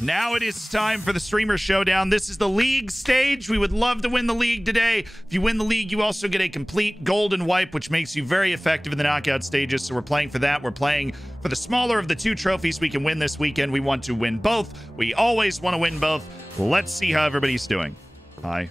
Now it is time for the streamer showdown. This is the league stage. We would love to win the league today. If you win the league, you also get a complete golden wipe, which makes you very effective in the knockout stages. So we're playing for that. We're playing for the smaller of the two trophies we can win this weekend. We want to win both. We always want to win both. Let's see how everybody's doing. Hi.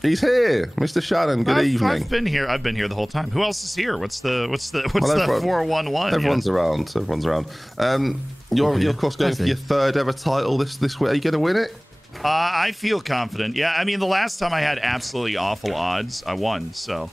He's here, Mr. Shannon. Good I've, evening. I've been here. I've been here the whole time. Who else is here? What's the what's the what's well, the four one one? Everyone's yeah. around. Everyone's around. Um, you're, okay. you're of course going for your third ever title this this week. Are you going to win it? Uh, I feel confident. Yeah, I mean the last time I had absolutely awful odds, I won. So,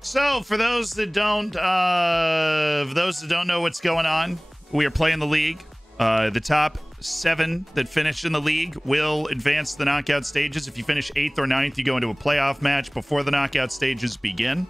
so for those that don't, uh, for those that don't know what's going on, we are playing the league. Uh, the top seven that finish in the league will advance the knockout stages. If you finish eighth or ninth, you go into a playoff match before the knockout stages begin.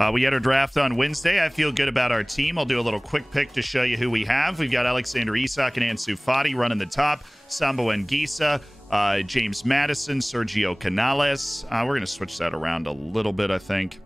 Uh, we had our draft on Wednesday. I feel good about our team. I'll do a little quick pick to show you who we have. We've got Alexander Isak and Ansu Fati running the top, Zambo Anguissa, uh, James Madison, Sergio Canales. Uh, we're going to switch that around a little bit, I think.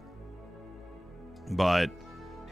But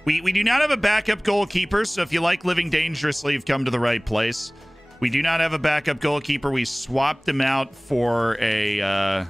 we, we do not have a backup goalkeeper, so if you like living dangerously, you've come to the right place. We do not have a backup goalkeeper. We swapped him out for a. Uh,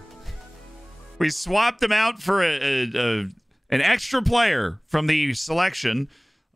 we swapped him out for a, a, a an extra player from the selection,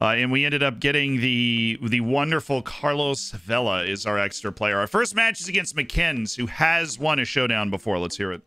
uh, and we ended up getting the the wonderful Carlos Vela is our extra player. Our first match is against McKenns, who has won a showdown before. Let's hear it.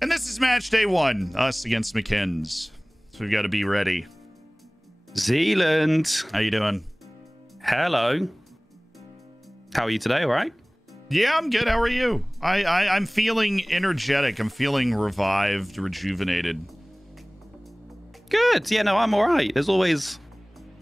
And this is match day one, us against McKenns. So we've got to be ready. Zealand. How you doing? Hello. How are you today? All right. Yeah, I'm good. How are you? I, I I'm feeling energetic. I'm feeling revived, rejuvenated. Good. Yeah, no, I'm all right. There's always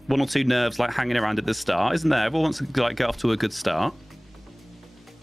one or two nerves like hanging around at the start, isn't there? Everyone wants to like get off to a good start.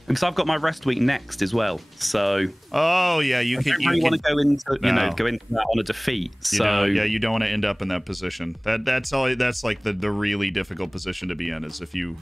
Because I've got my rest week next as well, so. Oh yeah, you I can. You really want to go into you no. know go into that on a defeat. You so know, yeah, you don't want to end up in that position. That that's all. That's like the the really difficult position to be in is if you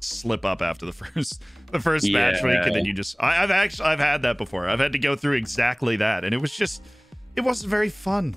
slip up after the first the first yeah. match week and then you just I, have actually I've had that before. I've had to go through exactly that and it was just it wasn't very fun.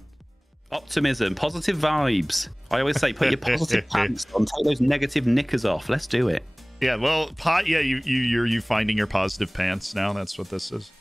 Optimism, positive vibes. I always say put your positive pants on, take those negative knickers off. Let's do it. Yeah, well, pot. Yeah, you you you're you finding your positive pants now. That's what this is.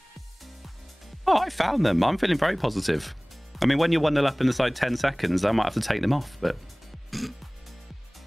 Oh, I found them. I'm feeling very positive. I mean, when you're one nil up in the side ten seconds, I might have to take them off, but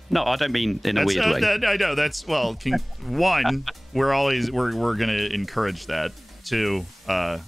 no, I don't mean in a that's, weird uh, way. That, I know that's well. Can, one, we're always we're we're gonna encourage that. Two, uh,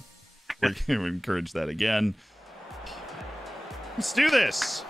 we're gonna encourage that again. Let's do this.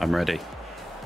I'm ready.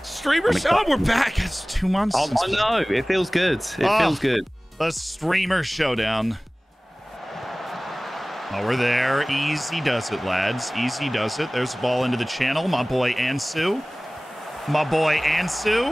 Streamer Sean, we're back. It's two months. Oh, I know. It feels good. It oh, feels good. The streamer showdown. Oh, we're there. Easy does it, lads. Easy does it. There's the ball into the channel. My boy Ansu. My boy Ansu.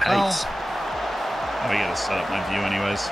Nice. Oh. oh, I gotta set up my view anyways.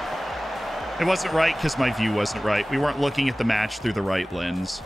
It wasn't right because my view wasn't right. We weren't looking at the match through the right lens.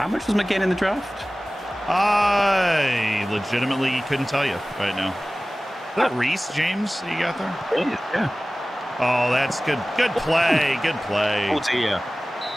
How much was McGinn in the draft? I legitimately couldn't tell you right now. Is that Reece James that you got there? yeah. Oh, that's good. Good play. Good play. Oh dear.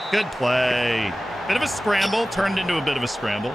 Good play. Bit of a scramble turned into a bit of a scramble.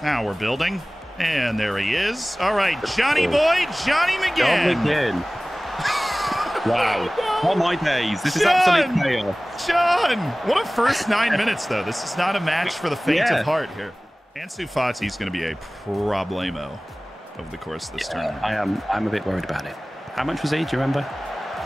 Now we're building. And there he is. All right, Johnny boy, Johnny McGinn. John McGinn. wow. All my days. This John, is absolute chaos. John, what a first nine minutes, though. This is not a match for the faint yeah. of heart here. Ansu Fati is going to be a problemo over the course of this yeah, tournament. I am. I'm a bit worried about it. How much was he? Do you remember?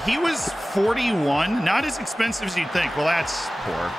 He was 41. Not as expensive as you'd think. Well, that's poor.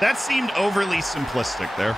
That seemed overly simplistic there.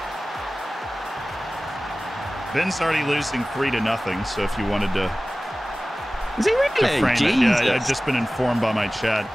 Ben's already losing three to nothing. So if you wanted to, is he really? To it, yeah, I've just been informed by my chat.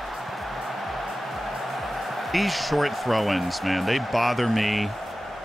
These short throw-ins, man, they bother me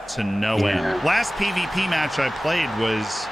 to no yeah. end. Last PvP match I played was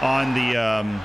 on the um,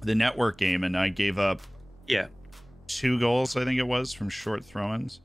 the network game, and I gave up yeah two goals, I think it was, from short throw-ins.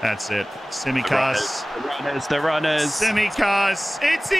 That's it. Tsimikas. The runners, the runners. Tsimikas. It's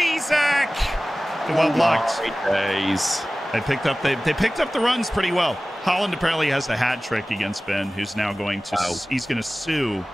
Well blocked. Days. They picked up they, they picked up the runs pretty well. Haaland apparently has a hat trick against Ben, who's now going to he's going to sue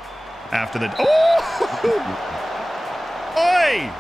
after the. Oh! Oi!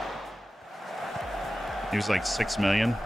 He was like six million.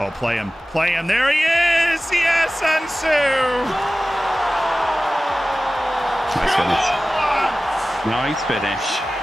Oh, play him. Play him. There he is. Yes, Ansu. Nice finish. Nice finish.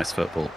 Nice football.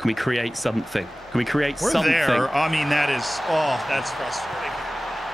Can we create something? Can we create We're something? there. I mean, that is. Oh, that's frustrating.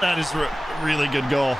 That is a really good goal.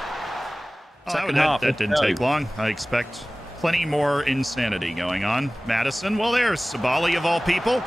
Oh, Second that, half, that didn't go. take long. I expect plenty more insanity going on. Madison. Well, there's Sabaly of all people.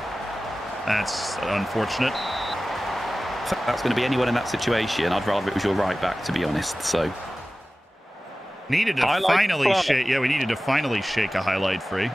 That's unfortunate. That's going to be anyone in that situation, I'd rather it was your right back, to be honest. So Needed to Highlight finally free. shake. Yeah, we needed to finally shake a highlight free.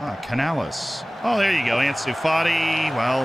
Ah, Canales. Oh, there you go, Ansu Fati. Well,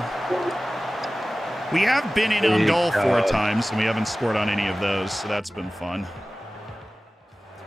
we have been in on goal four times, and we haven't scored on any of those, so that's been fun.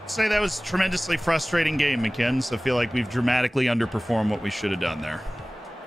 Say that was a tremendously frustrating game, McKins. I feel like we've dramatically underperformed what we should have done there.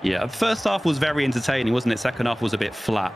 yeah, first half was very entertaining, wasn't it? Second half was a bit flat.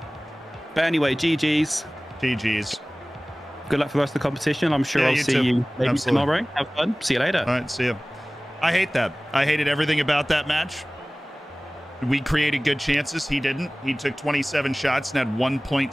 But anyway, GG's. GG's. Good luck for the rest of the competition. I'm sure Yeah, I'll you see too. you maybe Absolutely. tomorrow. Have fun. See you later. All right, see ya. I hate that. I hated everything about that match. We created good chances. He didn't. He took 27 shots and had 1.79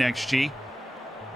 XG.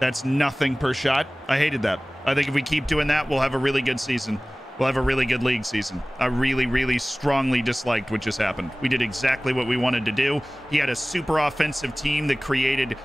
That's nothing per shot. I hated that. I think if we keep doing that, we'll have a really good season. We'll have a really good league season. I really, really strongly disliked what just happened. We did exactly what we wanted to do. He had a super offensive team that created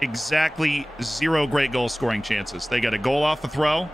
exactly zero great goal scoring chances. They got a goal off the throw,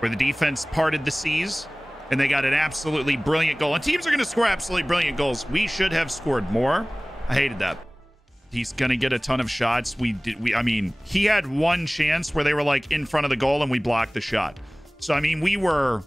where the defense parted the seas and they got an absolutely brilliant goal. And teams are going to score absolutely brilliant goals. We should have scored more. I hated that. He's going to get a ton of shots. We did we I mean, he had one chance where they were like in front of the goal and we blocked the shot. So I mean, we were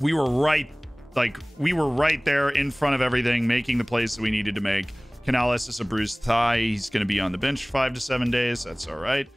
we were right like we were right there in front of everything making the plays that we needed to make. Canales is a bruised thigh. He's going to be on the bench 5 to 7 days. That's all right.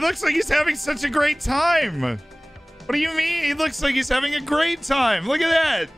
He looks like he's having such a great time. What do you mean? He looks like he's having a great time. Look at that.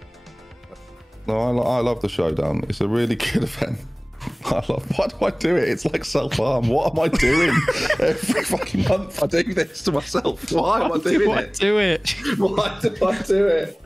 No, I, lo- I love the showdown. It's a really good event. I love. Why do I do it? It's like self harm. What am I doing? Every fucking month I do this to myself. Why am I doing Why it? do it? Why do I do it?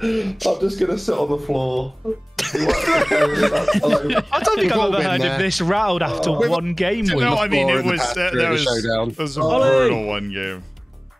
I'm just gonna sit on the floor. I don't think We've I've ever heard there. of this rattled after one game week. No, I mean it in the was past that, uh, during that was, showdown. was a Ollie. brutal one game.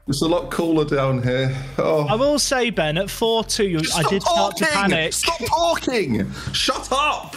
It's a lot cooler down here. Oh. I will say, Ben, at 4 2, I Stop did start to talking! panic. Stop talking! Shut up!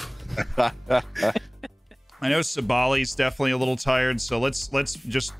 I know Sabaly's definitely a little tired, so let's let's just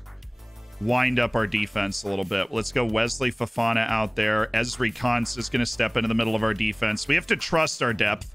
wind up our defense a little bit. Let's go Wesley Fofana out there. Ezri Konsa is going to step into the middle of our defense. We have to trust our depth,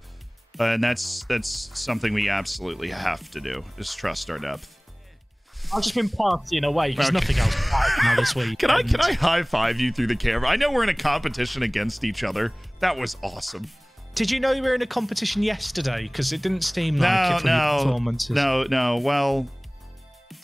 uh, and that's that's something we absolutely have to do. Is trust our depth. I've just been partying away. There's Okay. nothing else now this week. Can I can I high five you through the camera? I know we're in a competition against each other. That was awesome. Did you know you were in a competition yesterday? Because it didn't seem No, like it from your no, performances. no, no. Well,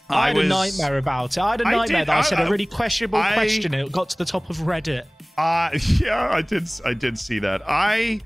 I had was, a nightmare about it. I had a nightmare did- that I, I- said a really questionable I- question. It got to the top of Reddit. Uh, yeah, I did. I did see that. I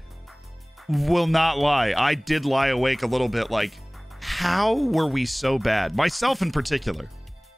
will not lie. I did lie awake a little bit. Like, how were we so bad? Myself in particular,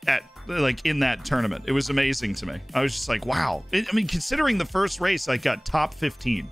at like in that tournament, it was amazing to me. I was just like, wow. It- I mean, considering the first race, I got top fifteen,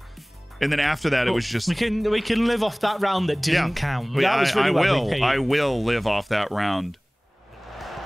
and then after that, it was just. We can we can live off that round that didn't count. We- that was I, really I well will. I will live off that round.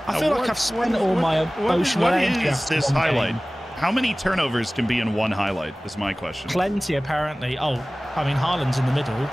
I feel Uh, like what- I've spent what- all my what- what- emotional what energy this highlight? game. How many turnovers can be in one highlight? Is my question. Plenty, apparently. Oh, I mean, Haaland's in the middle.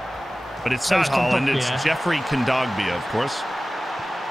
But it's So not is Haaland. It's Geoffrey Kondogbia, of course.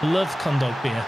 Love Kondogbia.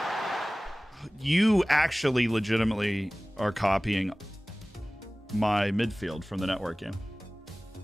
You actually legitimately are copying my midfield from the network game.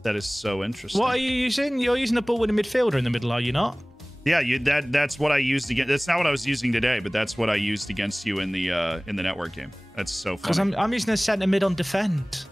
That is so interesting. What are you using? You're using a ball winning midfielder in the middle, are you not? Yeah, you that that's what I used against. That's not what I was using today, but that's what I used against you in the uh in the network game. That's so funny. Because. I'm, I'm using a centre mid on defend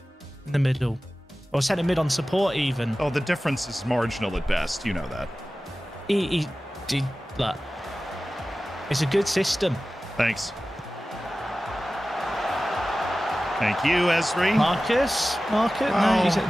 in the middle. Or centre mid on support, even. Oh, the difference is marginal at best. You know that. He, he, he. It's a good system. Thanks. Thank you, Ezri. Marcus? Marcus? Well, no, oh. he's a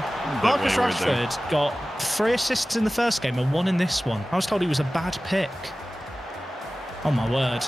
Marcus there. Rashford got three assists in the first game and one in this one. I was told he was a bad pick. Oh my word.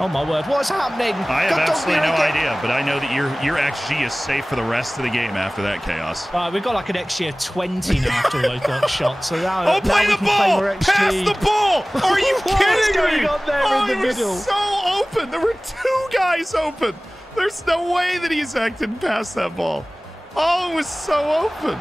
Oh my word! What's happening? I have don't absolutely no again. idea, but I know that your your XG is safe for the rest of the game after that chaos. Right, we've got like an XG of 20 now after those got shot. So now, Oh, now play the ball! XG. Pass the ball! Are you kidding me? oh, in the middle? so open. There were two guys open. There's no way that he's didn't that ball. Oh, it was so open.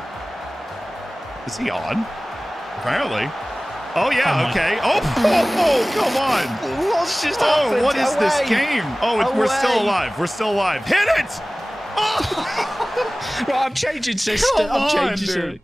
Is he on? Apparently. Oh yeah. Oh, okay. Oh, oh, oh, come on. What's just Oh, happened? what is this game? Oh, it, we're still alive. We're still alive. Hit it! Right, I'm changing system. Come I'm on, changing dude. system.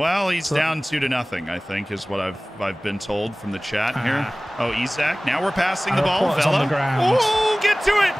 Well, he's down two to nothing. I think is what I've I've been told from the chat here. Ah. Oh, Isak. Now we're passing the ball. report's on the ground. Oh, get to it!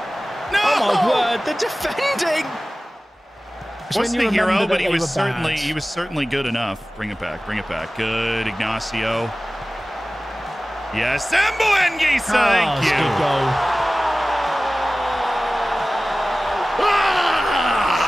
No. Oh my word! The defending. It's Wasn't you a hero, but he was certainly bad. he was certainly good enough. Bring it back. Bring it back. Good, Ignacio. Yes, Mbuengi, Oh, thank it's a you. good goal.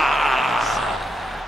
Ah!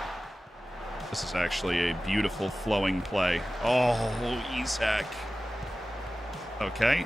This is actually a beautiful flowing play. Oh, Isak. Okay.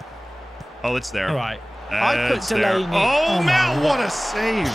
Oh, it's there. All right. I uh, put It's. Delaney. Oh, my man, what a save.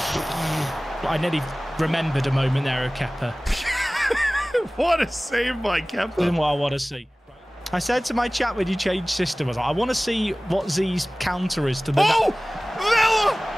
I nearly remembered a moment there of Kepper. What a save by Kepler. This what I want to see. I said to my chat when you changed system, I was like, I want to see what Z's counter is to the. Oh, Vela!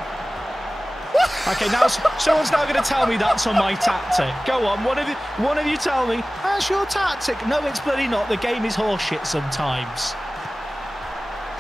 Okay, now someone's now going to tell me that's on my tactic. Go on, one of you, one of you tell me that's your tactic. No, it's bloody not. The game is horseshit sometimes,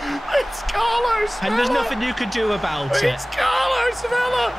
It's Carlos and there's nothing you could do about it. It's Carlos Vela!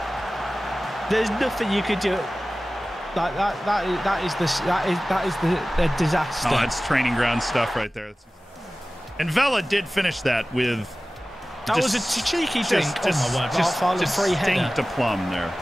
There's nothing you could do. Like that, that is that is the that is that is the, the disaster. Oh, that's training ground stuff right there. That's- And Vela did finish that with that was a cheeky just, dink. just, oh my word! just Just, free header. distinct aplomb there.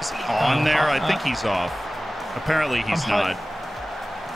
Is he on Oh, there? uh, I think he's off. Apparently he's I'm not.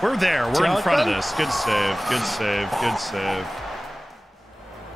Hi- We're there. We're in front of this. Good save. Good save. Good save.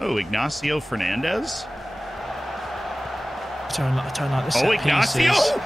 Oh, Ignacio Fernandez. I don't, like- I don't like the set Oh, Ignacio! pieces.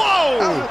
Whoa!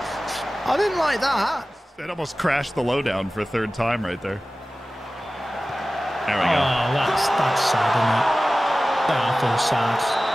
I didn't like that. That almost crashed the lowdown for a third time right there. There we Oh, go. that's that's sad, isn't it? That feels sad.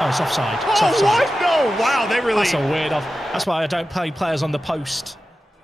Oh, it's offside. It's Oh, offside. what? No! Wow, they really. That's a weird off. That's why I don't play players on the post.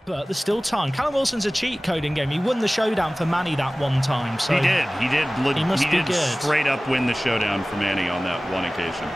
But there's still time. Callum Wilson's a cheat coding game. He won the showdown for Manny that one time. So He did. He did. He must be did good. straight up win the showdown for Manny on that one occasion.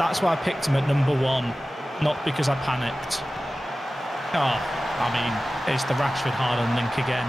That's why I picked him at number one, not because I panicked. Oh, I mean, it's the Rashford Haaland link again.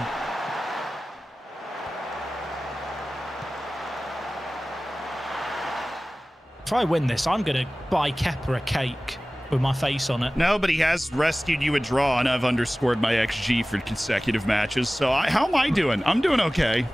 If I win this, I'm going to buy Kepper a cake with my face on it. No, but he has rescued you a draw, and I've underscored my XG for consecutive matches. So I, how am I doing? I'm doing okay.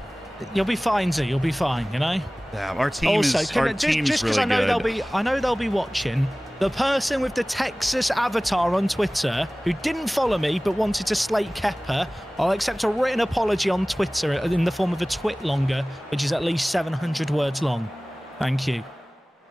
You'll be fine, Z. You'll be fine. You know. Yeah, our team also, is our I- just just because really I know good. they'll be, I know they'll be watching. The person with the Texas avatar on Twitter who didn't follow me but wanted to slate Kepper, I'll accept a written apology on Twitter in the form of a TwitLonger, which is at least 700 words long. Thank you.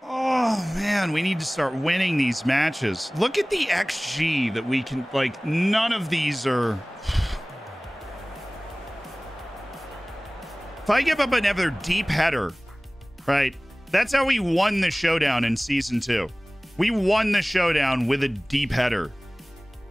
Oh man, we need to start winning these matches. Look at the XG that we can like none of these are If I give up another deep header, right? That's how we won the showdown in season 2. We won the showdown with a deep header.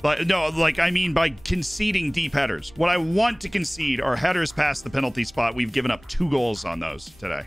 But no, like I mean by conceding deep headers. What I want to concede are headers past the penalty spot. We've given up two goals on those today.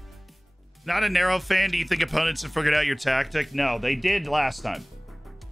Not a narrow fan. Do you think opponents have figured out your tactic? No, they did last time.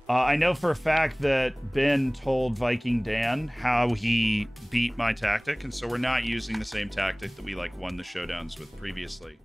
Uh, I know for a fact that Ben told Viking Dan how he beat my tactic, and so we're not using the same tactic that we like won the showdowns with previously.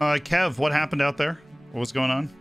Uh, Kev, what happened out there? What was going on?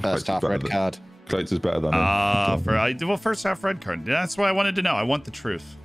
First half red than- card. Clates is better than him. Uh, for I, well, first half red card. That's what I wanted to know. I want the truth.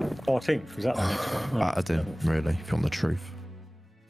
14th, is that the next one? I, I didn't really, if you want the truth.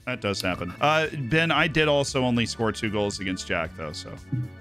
That does happen. Uh, Ben, I did also only score two goals against Jack, though. So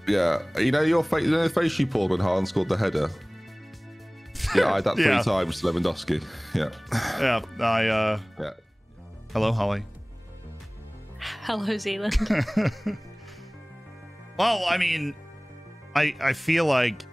Yeah, you know your face, you know the face you pulled when Haaland scored the header. Yeah, I had that three Yeah. times. Lewandowski. Yeah, yeah, I. uh yeah. Hello, Holly. Hello, Zealand. Well, I mean, I I feel like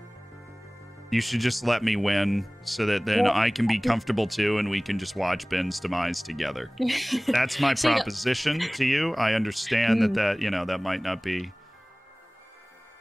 You should just let me win so that then Well- I can be comfortable too and we can just watch Ben's demise together. That's my that- proposition to you. I understand that Mm. that, you know, that might not be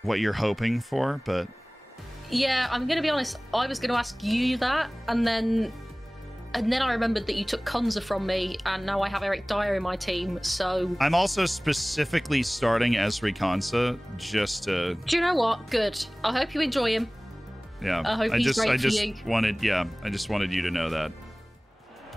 what you're hoping for, but Yeah, I'm gonna be honest. I was gonna ask you that, and then, and then I remembered that you took Konsa from me, and now I have Eric Dier in my team. So, I'm also specifically starting Ezri Konsa just to do you know what? Good. I hope you enjoy him. Yeah. I he's just I just you. wanted yeah, I just wanted you to know that.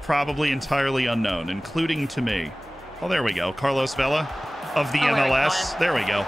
Probably entirely unknown, including to me. Oh, there we go. Carlos Vela of the Oh, MLS. There we go.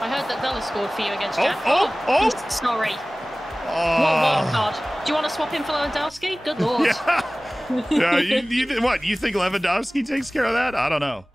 I heard that Vela scored for you against Oh, Jeff. oh, oh! oh! Sorry. Oh. What wild card? Do you want to swap him for Lewandowski? Good lord. Yeah. yeah, you, you, what? You think Lewandowski takes care of that? I don't know.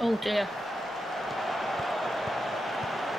Oh dear.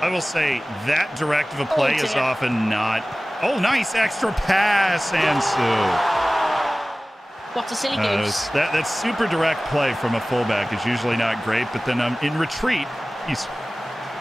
I will say that direct of a play is often not. Oh, nice extra pass, Ansu. What a silly Uh, goose. that that super direct play from a fullback is usually not great, but then um, in retreat, he's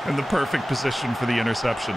in the perfect position for the interception.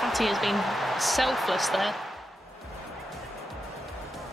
Fati has been selfless there.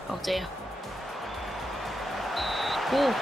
Oh dear. Oh,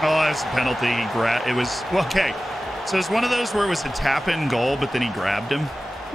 Oh, that's a penalty. It was well, okay. So it's one of those where it was a tap in goal, but then he grabbed him.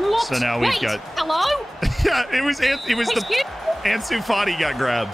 what? So now we've Wait, got- Hello? yeah, it was An- it was the Excuse- Ansu Fati got grabbed.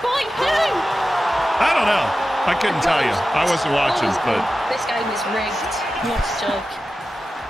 By who? I don't know. I couldn't tell you. I wasn't watching, Oh, but This game is rigged. What a joke.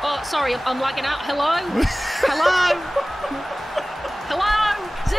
Oh, sorry, I'm- I'm lagging out. Hello? Hello? Hello? Z?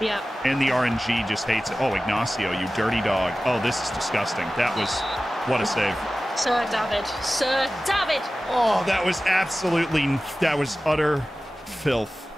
Yeah. and the RNG just hates it. Oh, Ignacio, you dirty dog. Oh, this is disgusting. That was what a save. Sir David. Sir David! Oh, that was absolutely that was utter filth.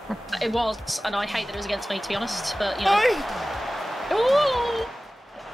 It was, and I hate that it was against me, to be honest, but, you know. I!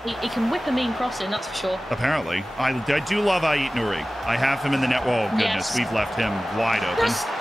He, he can whip a mean crossing, that's for sure. apparently, I, I do love Ait Nuri. I have him in the net. Oh goodness, Yes. we've left him wide open. Gustavo!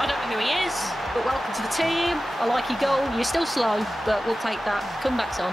I don't know who he is, but welcome to the team. I like your goal. You're still slow, but we'll take that. Comebacks on.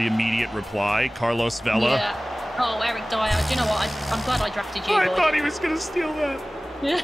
The immediate reply, Carlos Vela. Yeah. Oh, Eric Dier. Do you know what? I, I'm glad I drafted you. Oh, I boy. thought he was gonna steal that. Yeah.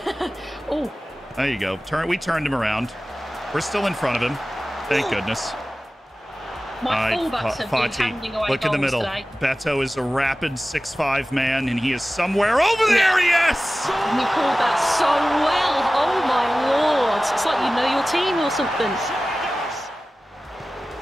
oh, There you go. Turn. We turned him around. We're still in front of him. Thank goodness. my Aye, fullbacks Fa- have been Fati, handing away Look in the middle. today. Beto is a rapid six-five man, and he is somewhere over there. Yes. And You called that so well. Oh my lord! It's like you know your team or something.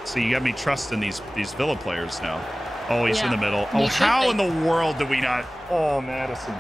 So you got me trusting these these Villa players now. Oh, he's in the middle. Oh, how in the world did we not? Oh, Madison.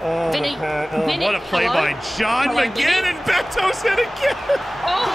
Oh, Vinny, pa- oh, Vinny, what a play hello? by John Hello, McGinn, Vinny? and Beto's in again. Oh,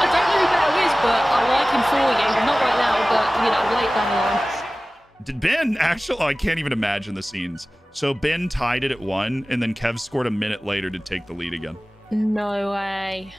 I don't know who Beto is, but I like him for you. Not right now, but you know, late down the line. Did Ben actually? Oh, I can't even imagine the scenes. So Ben tied it at one, and then Kev scored a minute later to take the lead again. No way.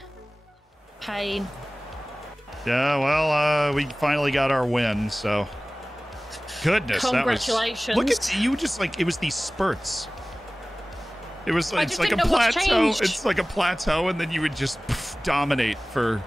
Pain. Yeah, well, uh, we finally got our win, so goodness, Congratulations. That was, look at you, just like it was these spurts. It was I it's like a didn't know what's plateau. It's like a plateau, and then you would just pff, dominate for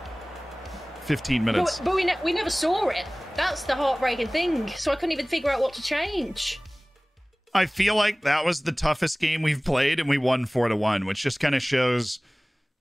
15 minutes. But, but we, ne- we never saw it. That's the heartbreaking thing. So I couldn't even figure out what to change. I feel like that was the toughest game we've played, and we won four to one, which just kind of shows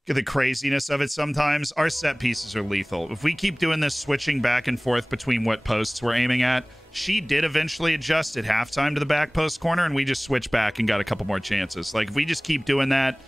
the craziness of it. Sometimes our set pieces are lethal. If we keep doing this switching back and forth between what posts we're aiming at, she did eventually adjust at halftime to the back post corner, and we just switched back and got a couple more chances. Like if we just keep doing that,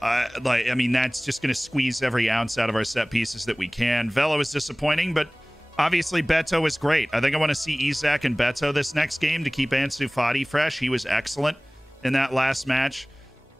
uh, like I mean, that's just going to squeeze every ounce out of our set pieces that we can. Vela is disappointing, but obviously Beto is great. I think I want to see Isak and Beto this next game to keep Ansu Fati fresh. He was excellent in that last match,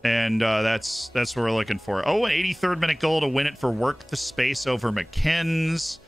and uh, that's that's what we're looking for. Oh, an 83rd minute goal to win it for work the space over McKinn's.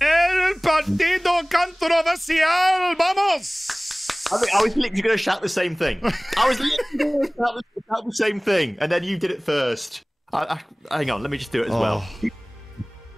El partido controversial, vamos! I, mean, I was literally going to shout the same thing. I was literally going to shout, the- shout the same thing, and then you did it first. I, I, hang on, let me just do it as well.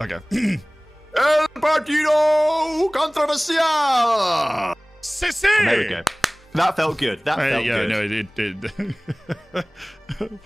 Okay. El partido controversial. Sí, sí. There we go. That felt good. That Uh, yeah, good. no, it did.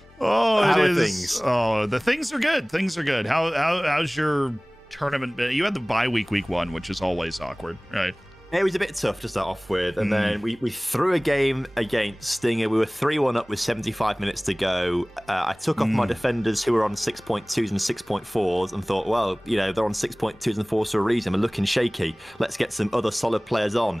oh, How it is. things? Oh, the things are good. Things are good. How how how's your tournament been? You had the bye week week one, which is always awkward, right? It was a bit tough to start off with, and then we, we threw a game against Stinger. We were 3 1 up with 75 minutes to go. Uh, I took off my Hmm. defenders who were on 6.2s and 6.4s and thought, well, you know, they're on 6.2s and 4s for a reason. We're looking shaky. Let's get some other solid players on.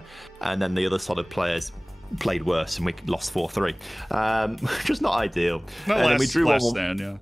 And then the other solid players played worse, and we lost 4 3. Um, which was not ideal. Not and then we drew less 1 than, yeah.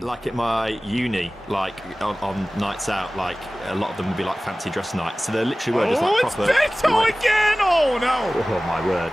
Like at my uni, like on, on nights out, like a lot of them would be like fancy dress nights. So they literally were just oh, like it's proper. Beto like- again! Oh, no! Oh my word!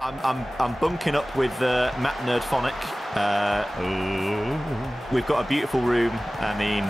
I'm I'm I'm bunking up with uh, Matt Nerdphonic. Uh, Oh. we've got a beautiful room. I mean.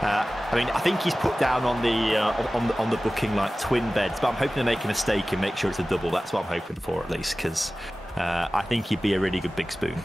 Uh, I mean, I think he's put down on the uh, on the on the booking like twin beds, but I'm hoping to make a mistake and make sure it's a double. That's what I'm hoping for at least, because uh, I think he'd be a really good big spoon.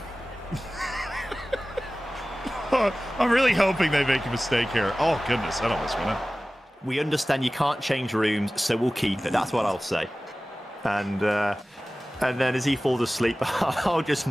I'm really hoping they make a mistake here. Oh, goodness, that almost went up. we understand you can't change rooms, so we'll keep it. That's what I'll say. And uh, and then as he falls asleep, I'll just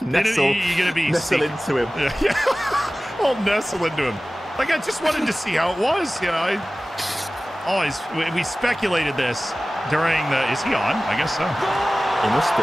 nestle, you're gonna be nestle into him. Yeah, yeah. I'll nestle into him. Like I just wanted to see how it was. You know, I always we, we speculated this during the. Is he on? I guess so. He must be.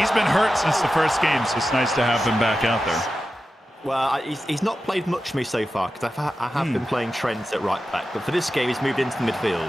He's been hurt since the first game, so it's nice to have him back out there. Well, he's, he's not played much for me so far because I've Hmm. been playing Trent at right back, but for this game he's moved into the midfield.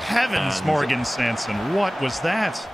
Heavens, And- Morgan Sanson, what was that?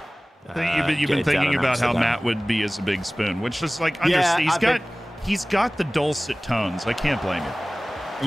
I think you've been, you've been thinking about how. Matt would be as a big spoon, which is like under, Yeah, he's I've got been- he's got the dulcet tones. I can't blame you.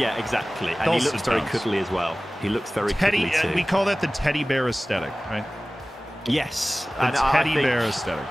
Yeah, exactly. And Dulcet he looks very tones. cuddly as well. He looks very Teddy, cuddly uh, too. we call that the teddy bear aesthetic, right? yes, The and I teddy think, bear aesthetic.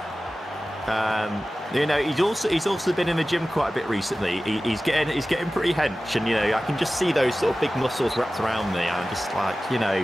Um, you know, he's also he's also been in the gym quite a bit recently. He, he's getting he's getting pretty hench, and you know, I can just see those sort of big muscles wrapped around me. And I'm just like, you know,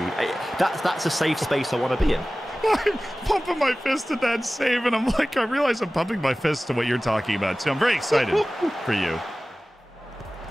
that's that's a safe space I want to be in. I'm pumping my fist at that save, and I'm like, I realize I'm pumping my fist to what you're talking about too. I'm very excited for you.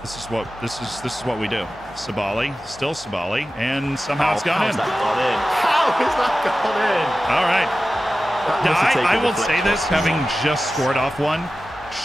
This is what this is this is what we do. Sabaly, still Sabaly, and somehow it's How- gone in. that gone in? How has that gone in? All right. Now, I, I will say this, having just scored off one,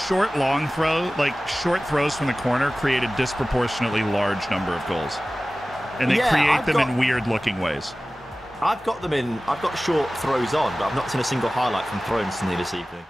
short long throw, like short throws from the corner, create a disproportionately large number of goals, and they Yeah, create I've them got- in weird looking ways. I've got them in. I've got short throws on, but I've not seen a single highlight from Thrones this evening.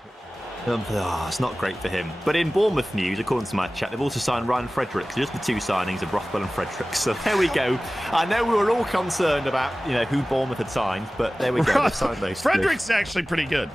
Um, oh, it's not great for him. But in Bournemouth news, according to my chat, they've also signed Ryan Fredericks. Just the two signings of Rothwell and Fredericks. So there we go. I know we were all concerned about you know who Bournemouth had signed, but there we go. They've signed those. two. Frederick's actually pretty good.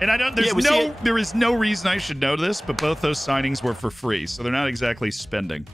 And I don't. There's Yeah, no. There is no reason I should know this, but both those signings were for free, so they're not exactly spending.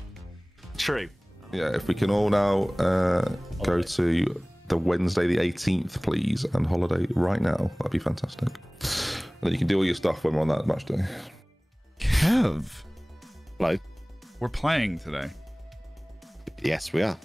True. Yeah, if we can all now uh, go to the Wednesday the 18th, please, and holiday right now, that'd be fantastic. And then you can do all your stuff when we're on that match day. Kev, Hello. we're playing today. Yes, we are.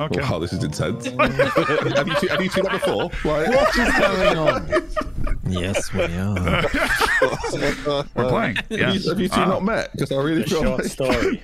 Okay. Wow, this is intense. have, you, have you seen that before? Like, What is going on? yes, we are. We're playing. have, Yes. you, have you two Ah. not met? Because I really A feel short like story.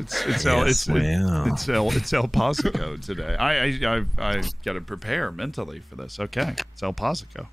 It's it's El, Yes, it's, we are. it's El it's El Pasico today. I I I, I got to prepare mentally for this. Okay, it's El Pasico.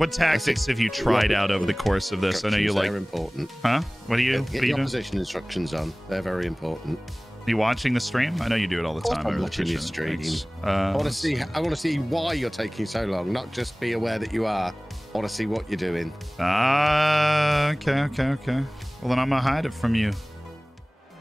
What tactics have you tried out over the course of this? I know you like, They're important. huh? What are you? Get What are the you doing? opposition instructions on. They're very important. Are you watching the stream? I know you do it all the time. I'm really watching your stream. I Uh, want to see. I want to see why you're taking so long. Not just be aware that you are. I want to see what you're doing. Ah, okay, okay, okay. Well, then I'm gonna hide it from you.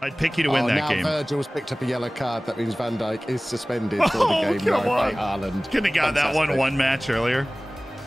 I'd pick you to win oh, that now game. Virgil's picked up a yellow card. That means Van Dijk is suspended for Oh, the game come where I on. play Couldn't have got that one one match earlier.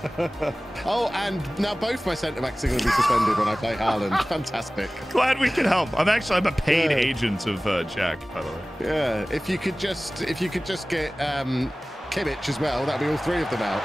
Oh, and now both my centre backs are going to be suspended when I play Haaland. Fantastic. Glad we could help. I'm actually I'm a paid Yeah. agent of uh, Jack, by the way. Yeah, if you could just if you could just get um, Kimmich as well, that'd be all three of them out.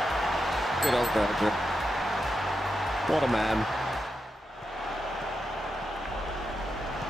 Good old Virgil. What a man.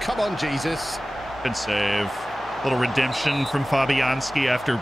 Come on, Jesus. Good save. Little redemption from Fabianski after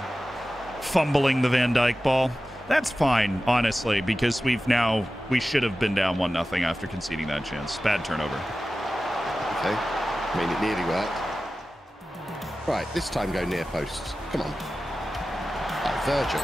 fumbling the Van Dijk ball. That's fine, honestly, because we've now we should have been down one nothing after conceding that chance. Bad turnover. Okay. I mean, it nearly worked. Right, this time go near posts. Come on. Oh, Virgil.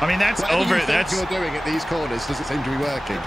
I mean, that's Whatever over. That's you're doing at these corners doesn't seem to be working.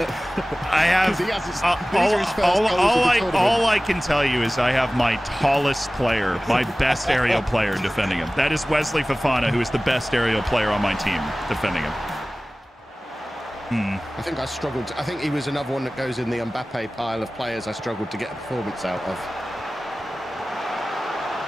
I have 'Cause he has his- uh, all, are his first all, all I tournament. all I can tell you is I have my tallest player, my best aerial player defending him. That is Wesley Fofana, who is the best aerial player on my team defending him. I think I struggled. To, I think he was another one that goes in the Mbappe pile of players I struggled to get a performance out of.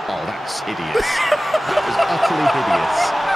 Oh, that's hideous. that was utterly hideous.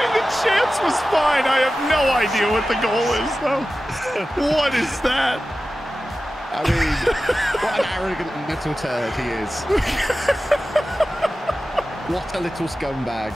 Mean, the chance was fine. I have no idea what the goal is, though. what is that? I mean, what an arrogant little turd he is. what a little scumbag.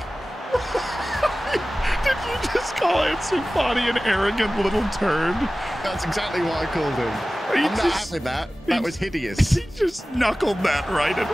Did you just call Ansu Fati an arrogant little turd? That's exactly what I called him. He I'm not just- having that. That was hideous. He just knuckled that right in.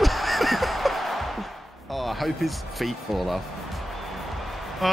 Oh, I hope his feet fall off. Virgil?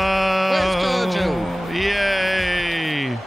Yay!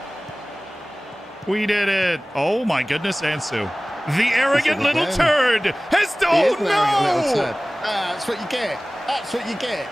We did it! Oh my goodness, Ansu. The arrogant little turd has oh is an arrogant little no! Ah, that's what you get. That's what you get.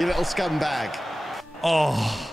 You little scumbag. Oh.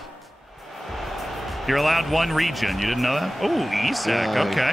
You're allowed one region. You didn't know that? Oh, Isak. No. Okay.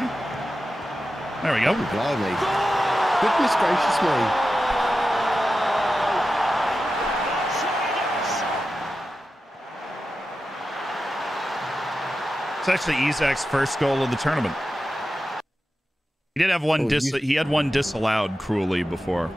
There we go. Oh, blimey. Goodness gracious me. It's actually Isak's first goal of the tournament. He did have one Oh, dis- you- he had one disallowed cruelly before.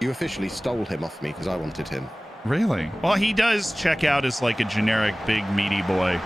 You officially stole him off me because I wanted him. Really? Well, he does check out as like a generic big meaty boy.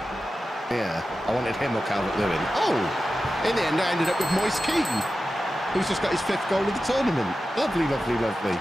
Yeah, I wanted him or Calvert Lewin. Oh, in the end, I ended up with Moise Kean, who's just got his fifth goal of the tournament. Lovely, lovely, lovely.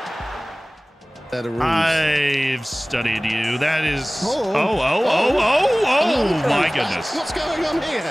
The rules. I've studied you. That is. Oh, Oh. oh, oh, oh, oh, Oh, my goodness. What's going on here?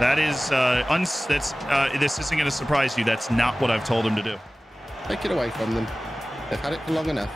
That is. Uh, uns- that's. Uh, this isn't going to surprise you. That's not what I've told him to do. Take it away from them. They've had it for long enough.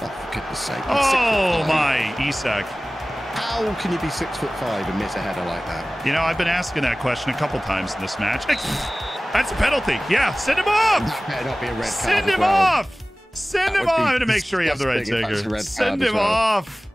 Oh, for goodness sake. I'm Oh, my. Isak. How can you be six foot five and miss a header like that? You know, I've been asking that question a couple times in this match. That's a penalty. Yeah, send him off. That better not be a red card. Send him well. off. Send That him would be off to make sure you have the right disgusting taker. Send him well. off.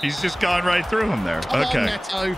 He's just gone right through him there. Come okay. on, Neto.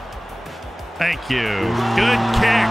Thank you. Good kick.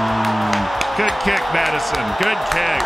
Good kick, Madison. Good kick.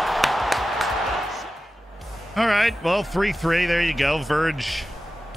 All right. Well, 3 3. There you go. Verge,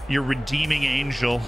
your redeeming angel.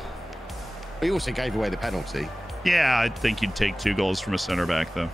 He also gave away the penalty. Yeah, I think you'd take two goals from a center back, though.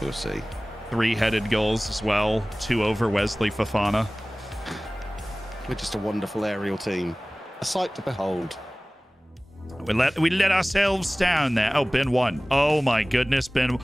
We'll see. Three headed goals as well. Two over Wesley Fofana. We're just a wonderful aerial team. A sight to behold. We let we let ourselves down there. Oh, Ben won. Oh my goodness, Ben.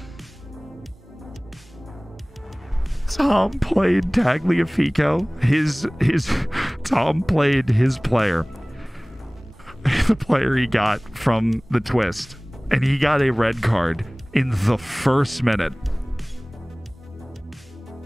Tom played Tagliafico. His his Tom played his player. The player he got from the twist. And he got a red card in the first minute.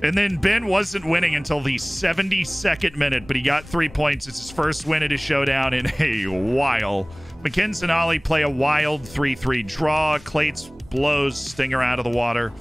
And then Ben wasn't winning until the 72nd minute, but he got three points. It's his first win at a showdown in a while. McKinson and Ollie play a wild 3 3 draw. Clates blows Stinger out of the water.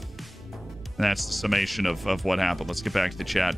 And that's the summation of, of what happened. Let's get back to the chat.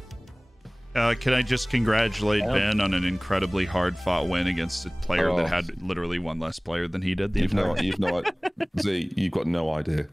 Uh, can I just congratulate Ben on an incredibly hard fought win against a player Oh. that had literally one less player than he did? The You've no, you've no, Z, you've got no idea.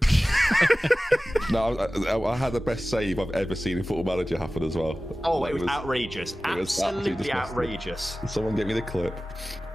no, I, I, I had the best save I've ever seen in Football Manager happen as well. Oh, Like, it was outrageous. was absolutely Absolutely disgusting. outrageous. Someone get me the clip.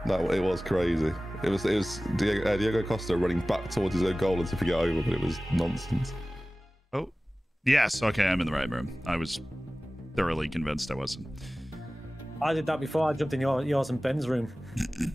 No, it was crazy. It was it was Diego, uh, Diego Costa running back towards his own goal as if to get over, but it was nonsense. Oh, yes. Okay, I'm in the right room. I was thoroughly convinced I wasn't. I did that before. I jumped in your, yours and Ben's room.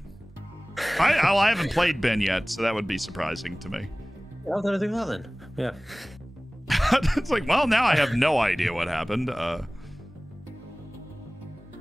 I, well, I haven't played Ben yet, so that would be surprising to me. How did I do that then? Yeah. it's like, well, now I have no idea what happened. Uh,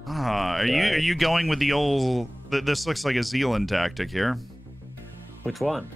ah, are you are you going with the old? th- This looks like a Zealand tactic here. Which one?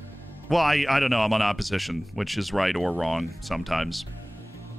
Well, I, I don't know. I'm on opposition, which is right or wrong sometimes.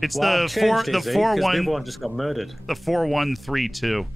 It's Well, the four changed it, the Z, four 'cause The one other one just got murdered. the four one three two.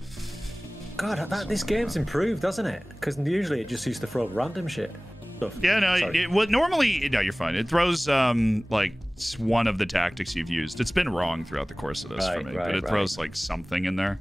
God, that, this game's improved, doesn't it? Because usually it just used to throw random shit. Stuff. Yeah, no, Sorry. it, well, normally, no, you're fine. It throws um like one of the tactics you've used. It's been wrong throughout the course of this for Right, me, but right, it throws like something in there.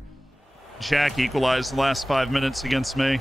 Jack equalized the last five minutes against me.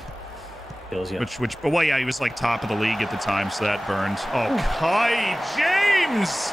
Kills you. Which, which, but well, yeah, he was like top of the league at the time, so that burned. Oh, Kai James!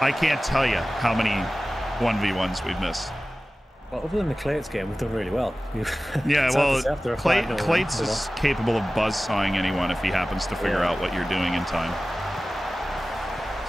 I can't tell you how many 1v1s we've missed. Well, other than the Clates game, we've done really well. Yeah, well, to after a Clay, 5-0 Clates is capable of buzzsawing anyone if he happens to figure Yeah. out what you're doing in time.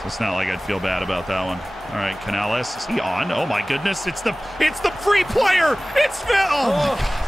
So it's not like I'd feel bad about that one. All right, Canales, is he on? Oh my goodness, it's the it's the free player. It's Phil. Oh,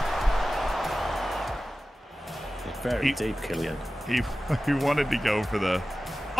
Very He- deep, Killian. He he wanted to go for the.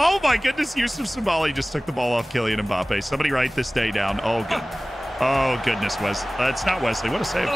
Oh my goodness, Youssouf Sabaly just took the ball off Kylian Mbappe. Somebody write this day down. Oh good. Oh goodness, Wes. It's not Wesley. What a save.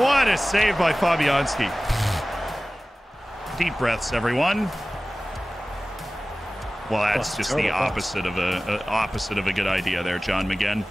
What a save by Fabianski. Deep breaths, everyone. Well, that's Oh, just the pass. opposite of a, a opposite of a good idea there, John McGinn.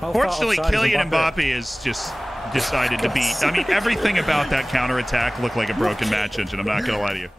How Fortunately, Kylian Mbappe has just decided to be. I mean, everything about that counterattack looked like a broken match engine. I'm not going to lie to you.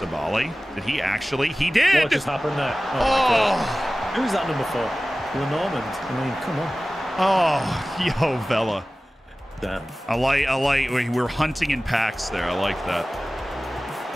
Sabaly, did he actually? He did! What just happened there? Oh, Oh. Who's that number four? Lenormand. I mean, come on. oh, yo, Vela. Damn. I like, I like. we- We're hunting in packs there. I like that.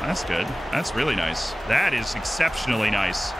That's good. That's really nice. That is exceptionally nice.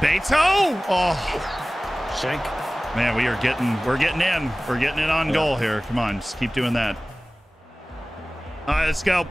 Beto. Oh. Shank. Man, we are getting we're getting in. We're getting it on goal here. Come on, just keep doing that. All right, let's go.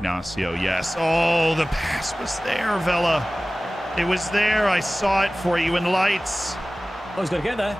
Ignacio, yes. Oh, the pass was there, Vela. It was there. I saw it for you in lights. Oh, he's going to get there.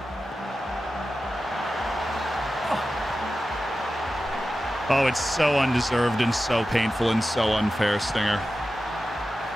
Oh, it's so undeserved and so painful and so unfair, Stinger.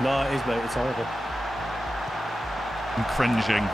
No, it is, mate. It's horrible. I'm cringing.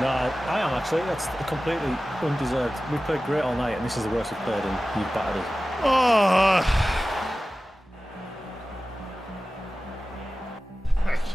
No, I, I am actually. That's completely undeserved. We played great all night, and this is the worst we've played, and you've battered us. Oh.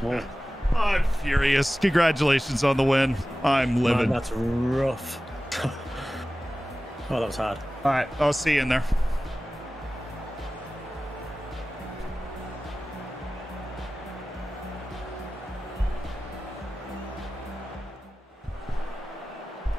I'm furious. Congratulations on the win. I'm Man, livid. that's rough. oh, that was hard. All right, I'll see you in there.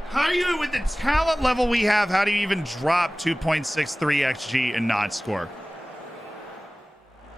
How do you, with the talent level we have, how do you even drop 2.63 XG and not score?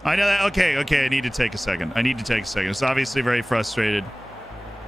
I know that. Okay, okay. I need to take a second. I need to take a second. It's obviously very frustrated.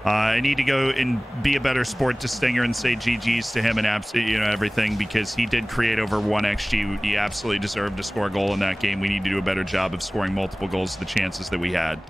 Uh, I need to go and be a better sport to Stinger and say GG's to him and abs- you know everything because he did create over one XG. He absolutely deserved to score a goal in that game. We need to do a better job of scoring multiple goals the chances that we had.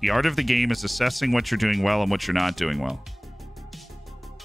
The art of the game is assessing what you're doing well and what you're not doing well.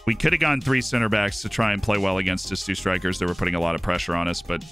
We could have gone three center backs to try and play well against his two strikers that were putting a lot of pressure on us, but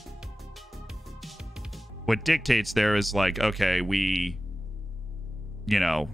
what dictates there is like, okay, we, you know,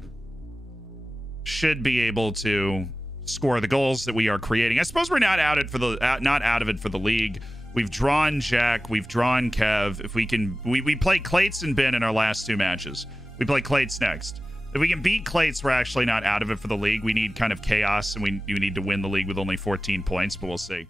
should be able to score the goals that we are creating. I suppose we're not out it for the uh, not out of it for the league. We've drawn Jack, we've drawn Kev. If we can, we we play Clates and Ben in our last two matches. We play Clates next. If we can beat Clates, we're actually not out of it for the league. We need kind of chaos, and we you need to win the league with only 14 points, but we'll see.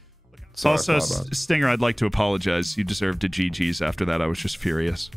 Sorry, also, Stinger, I'd like to apologize. You deserved a GG's after that. I was just furious.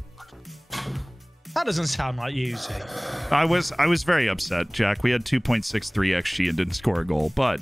That doesn't sound like you, Z. I was I was very upset, Jack. We had 2.63 XG and didn't score a goal, but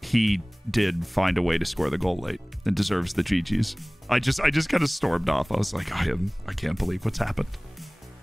he did find a way to score the goal late and deserves the GG's. I just I just kind of stormed off. I was like, I am I can't believe what's happened.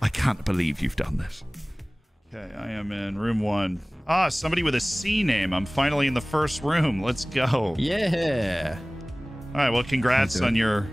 I can't believe you've done this. Okay, I am in room one. Ah, somebody with a C name. I'm finally in the first room. Let's go. Yeah. All right. Well, congrats on your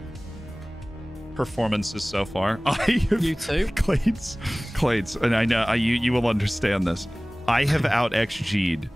performances so far. I You too. Clades, Clades, and I know I, you you will understand this. I have out XG'd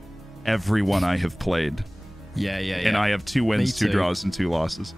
everyone I have played, Yeah, yeah, yeah. and I have two wins, two draws, and two losses.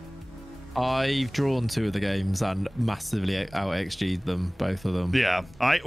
I've drawn two of the games and massively out XG'd them, both of them. Yeah, I.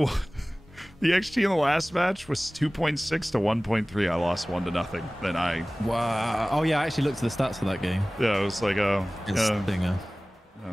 The XG in the last match was 2.6 to 1.3. I lost one to nothing. Then I, Wow. Oh yeah, I actually looked at the stats for that game. yeah, it was like, oh, uh, Stinger.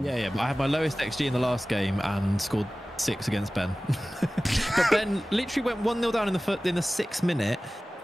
Yeah, yeah. But I had my lowest XG in the last game and scored six against Ben. but Ben literally went one 0 down in the foot in the sixth minute,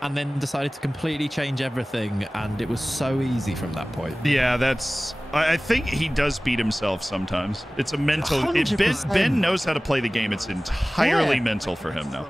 and then decided to completely change everything, and it was so easy from that point. Yeah, that's. I, I think he does beat himself sometimes. It's a mental. It, ben, ben knows how to play the game. It's entirely Yeah. mental for him now.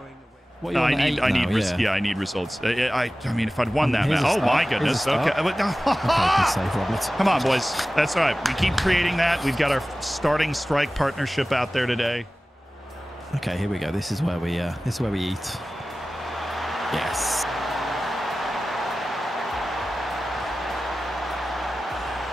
What I need, I need, now? res- yeah. yeah. I need results. I, I, I mean, if I'd won that match, oh my start. Here's a goodness. Okay, Okay, save, come on, boys. That's all right. We keep creating that. We've got our starting strike partnership out there today. Okay, here we go. This is where we uh this is where we eat. Yes.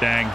Dang,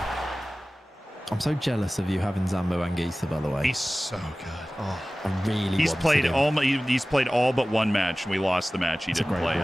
I'm so jealous of you having Zambo Anguissa, by the way. he's so good. Oh, I really he's played all. He's played all but one match, and we lost the match he That's didn't play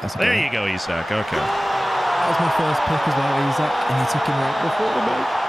That's There you go, Isak. Okay. That was my first pick as well, Isak, and you took him right before the Oh,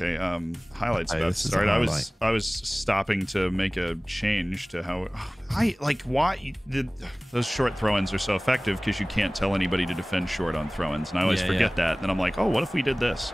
okay. Um, highlights about to start. I was. I was stopping to make a change to how I like why the, those short throw-ins are so effective because you can't tell anybody to defend short on throw-ins, and I always Yeah, forget yeah. that. Then I'm like, oh, what if we did this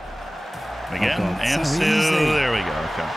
again? God, and so so there we go. Okay.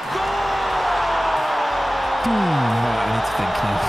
Hmm, right, I need to think now.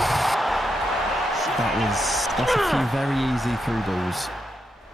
That was that's a few very easy through balls.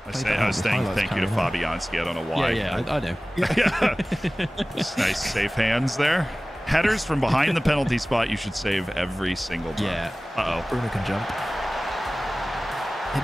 I, say, I was saying thank you to Fabianski. I don't know why. Yeah, yeah, I, I know. yeah. nice safe hands there. Headers from behind the penalty spot. You should save every single time. Yeah. Uh oh. Bruno can jump.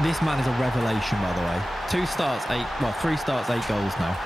This man is a revelation, by the way. Two starts, eight. Well, three starts, eight goals now.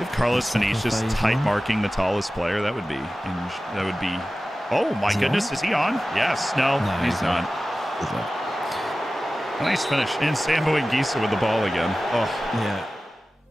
If Carlos Vinicius tight marking the tallest player, that would be that would be. Oh my Is goodness, on? is he on? Yes. No, No, he's, he's not. not. Nice finish. And Zambo Anguissa with the ball again. Oh Yeah.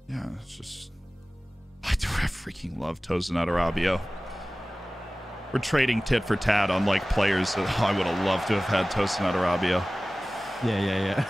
yeah, it's just. I do I freaking love Tosin Arabio. We're trading tit for tat on like players that I would have loved to have had Tosin Arabio. Yeah, yeah,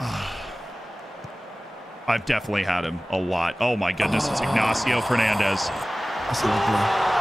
yeah. I've definitely had him a lot. Oh my goodness, it's Ignacio Fernandez. That's lovely.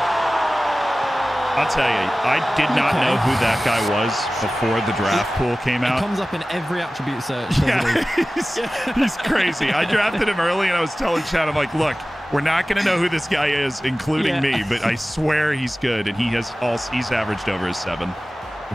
I'll tell you, I did not Okay. know who that guy was before the draft pool came out. comes up in every attribute search. Yeah, he's, he's crazy. I drafted him early, and I was telling Chad, I'm like, look, we're not going to know who this guy is, including Yeah. me, but I swear he's good, and he has also he's averaged over a seven.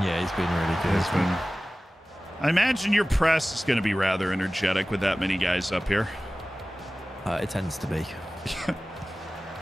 Yeah, he's been really good. He's been- I imagine your press is going to be rather energetic with that many guys up here. Uh, it tends to be.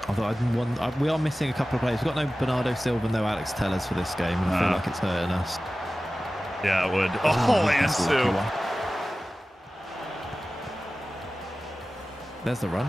Although I didn't I, we are missing a couple of players. We've got no Bernardo Silva, no Alex Telles for this game, and I feel Ah. like it's hurting us. Yeah, it would. Oh, and that's a lucky Sue. one. There's the run.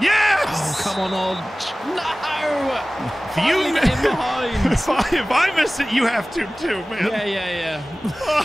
Yes! Oh, come on, Odge. No! You in behind. if, I, if I miss it, you have to too, man. yeah, yeah, yeah.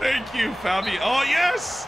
Thank you, Fabi. Oh, yes.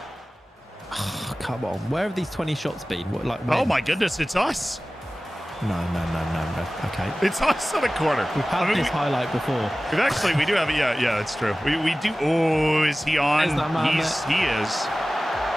Oh, come on. Where have these 20 shots been? What, like, Oh, my goodness. It's us. No, no, no, no, no. Okay. It's us in the corner. We've had I mean, this we- highlight before. We've actually, we do have, it. yeah, yeah, that's true. We, we do. Oh, is he on? Man He's, he is.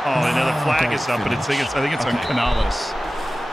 Oh, know the Oh, flag is up, but it's, I think it's, I think it's on Canales.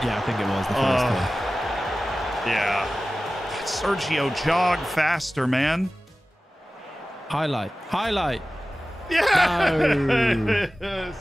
Yeah, I think it was the oh. first Oh. one. Yeah. Sergio, jog faster, man. Highlight. Highlight. Yeah.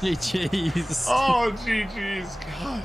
GG's. Oh, GG's. God.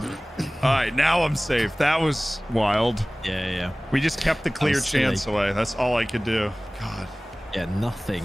All right, now I'm safe. That was wild. Yeah, yeah. We just kept the clear chance away. That's all I could do. God. Yeah, nothing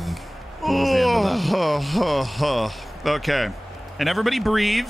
towards the end of that. Oh. okay. And everybody breathe.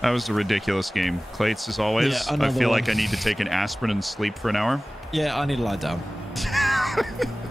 That was a ridiculous game. Clates, as always. Yeah, I feel one. like I need to take an aspirin and sleep for an hour. Yeah, I need to lie down.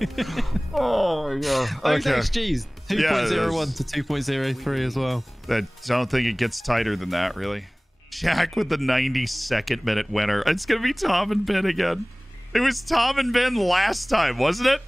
Oh, yeah. Those XGs. Yeah, it 2.01 to 2.03 as well. I don't think it gets tighter than that, really. Jack with the 92nd minute winner. It's going to be Tom and Ben again. It was Tom and Ben last time, wasn't it?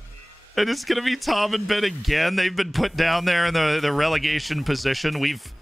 And it's going to be Tom and Ben again. They've been put down there in the, the relegation position. We've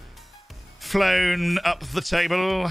flown up the table.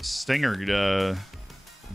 Stinger, uh,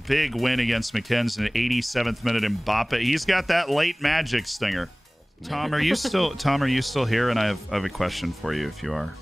big win against Mackenzie in the 87th minute. Mbappe. He's got that late magic, Stinger. Tom, are you still Tom? Are you still here? And I have I have a question for you if you are.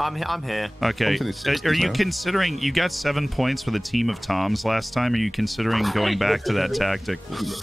I'm he- I'm here. Okay. Tom's in his Uh, 60s Are you considering you got seven points with a team of Toms last time? Are you considering going back to that tactic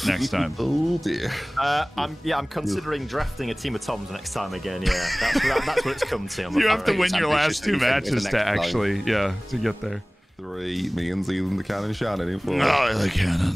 next time? Oh dear. Uh, I'm yeah. I'm considering drafting a team of Toms next time again. Yeah, that's that, that's what it's come to. I'm You have to afraid. win your last two you think, with the matches to next line. actually, yeah, to get there. Three, me and Zealand, the cannon Shannon in four. Oh, the cannon.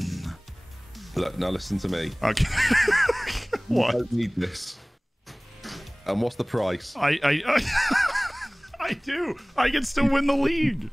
Look, now listen to me. Okay. I what? don't need this. And what's the price? I I I, I do. I can still win the league.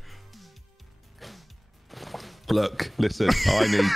Look, listen, I need.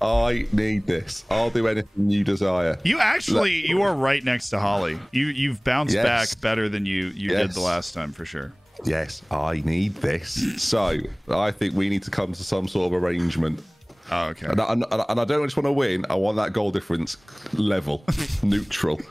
I need this. I'll do anything you desire. You actually, you are right next to Holly. You you've bounced Yes. back better than you you did the last time for sure. Yes, I need this. So I think we need to come to some sort of arrangement. Oh, okay. And I, and, and I don't just want to win. I want that goal difference level, neutral.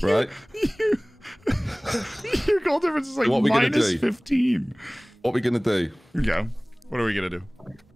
Right? Your goal difference is like What are we gonna do? 15. What are we gonna do? Yeah. What are we gonna do?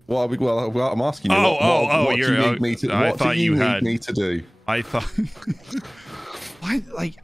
What are we, well, well, I'm asking you. Oh, what, oh, what, oh, what do you oh, need me to? I What do thought you, you need had- me to do? I thought. Why? Like,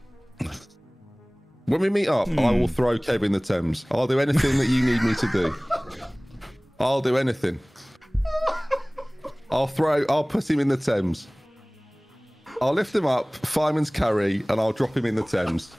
When we meet up, I Hmm. will throw Kev in the Thames. I'll do anything that you need me to do. I'll do anything. I'll throw. I'll put him in the Thames. I'll lift him up, fireman's carry, and I'll drop him in the Thames.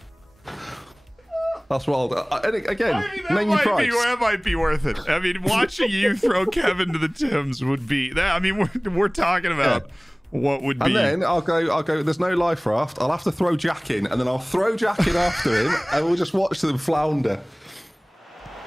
That's what I'll do. Uh, and again, I mean, that might be that might be worth it. I mean, watching you throw Kevin to the Thames would be that. I mean, we're, we're talking about what would be. And then I'll go. I'll go. There's no life raft. I'll have to throw Jack in, and then I'll throw Jack in after him, and we'll just watch them flounder.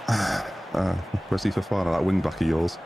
Uh, where's he for fun? That wing back of yours.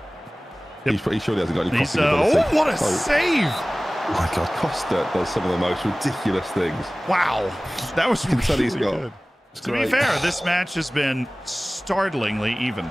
He's, he surely hasn't got any crossing uh, ability. oh, what a Oh, save! My God, Costa does some of the most ridiculous things. Wow, that was really got- good. To be fair, this match has been startlingly even.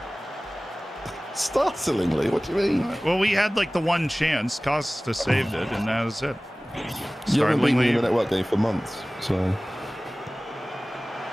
Startlingly, what do you mean? Well, we had like the one chance. Costa saved it, and that was it. You haven't been in even. network game for months, so.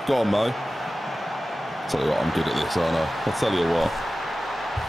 Go on, Mo. Tell you what, I'm good at this, aren't I? I'll tell you what.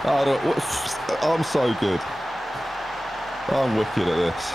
I I'm so good. I'm wicked at this.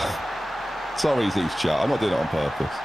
Sorry, Zeus chat. I'm not doing it on purpose.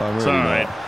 I'm It's really all not.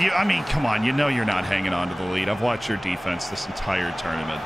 You, I mean, come on. You know you're not hanging on to the lead. I've watched your defense this entire tournament.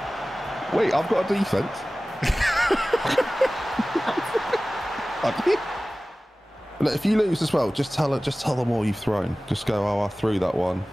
Wait, I've got a defense. Look, if you lose as well, just tell it. Just tell them all you've thrown. Just go, oh, I threw that one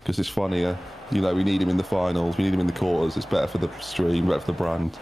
because it's funnier. You know, we need him in the finals. We need him in the quarters. It's better for the stream, better for the brand.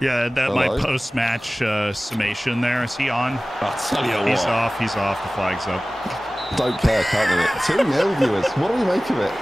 Yeah, that my post-match uh, summation there. Is he on? I'll tell you He's what. off. He's off. The flag's up. Don't care, can't we? Two nil viewers. What do we make of it?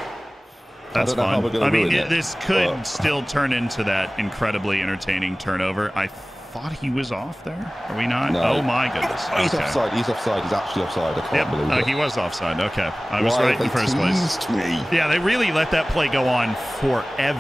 That's how fine. I mean, it- it, this could but- still turn into that incredibly entertaining turnover. I thought he was off there. Are we not? No. Oh my goodness. He's offside. He's offside. He's actually offside. I can't Yep, believe uh, it. he was offside. Okay, I was Why right in first place. me? Yeah, they really let that play go on forever.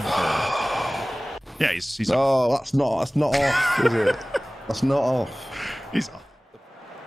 Yeah, he's he's Oh, that's not. That's not off, is it? That's not off. he's off.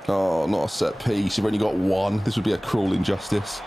Oh, not a set piece. You've only got one. This would be a cruel injustice.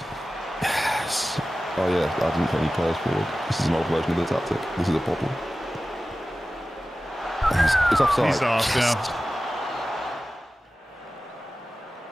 Yes. Oh yeah, I didn't put any players forward. This is an old version of the tactic. This is a problem. It's, it's offside. He's off now.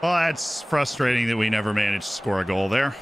Well, that's frustrating that we never managed to score a goal there.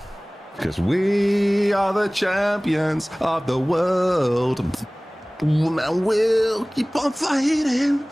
Because we are the champions of the world. And we'll keep on fighting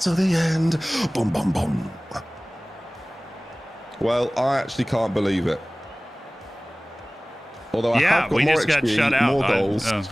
to the end. Boom, boom, boom. Well, I actually can't believe it. Although I yeah, have got we more just got shut out. more goals, uh,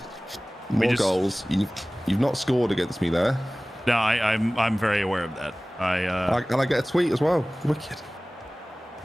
more just- goals. You've, you've not scored against me there. no, I, I'm I'm very aware of that. I uh, I, and I get a tweet as well. Wicked.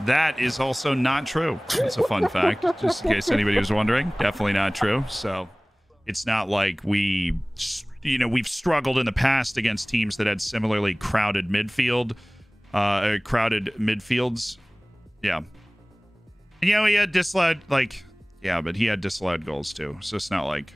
That is also not true. It's a fun fact, just in case anybody was wondering. Definitely not true. So it's not like we, you know, we've struggled in the past against teams that had similarly crowded midfield, uh, crowded midfields. Yeah. Know, he had disallowed, like, yeah, but he had disallowed goals too. So it's not like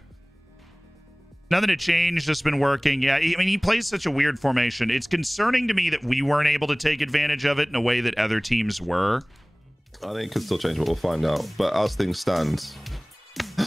Nothing had changed. Just been working. Yeah, I mean, he plays such a weird formation. It's concerning to me that we weren't able to take advantage of it in a way that other teams were. I think it could still change, but we'll find out. But as things stand,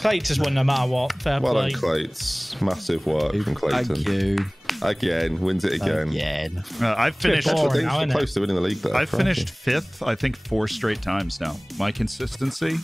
Clates has won no matter what. Fair well play. done, Clates. Massive work from Clayton. Thank you. Again, wins it again. Again. Uh, I've bit finished. boring. But things now, are innit? close to winning the league there. I've crikey. finished fifth. I think four straight times now. My consistency,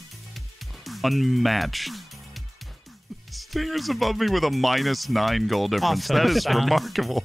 unmatched. Stinger's above me with a minus nine goal difference. That is remarkable.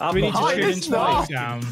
I'm We need to behind. tune into down.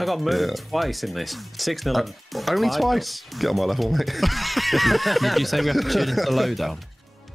I got murdered Yeah. twice in this. 6 0. Uh, Only twice. Get on my level, mate. Did you say we have to tune into the lowdown?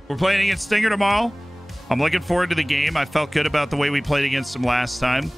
We're playing against Stinger tomorrow. I'm looking forward to the game. I felt good about the way we played against him last time.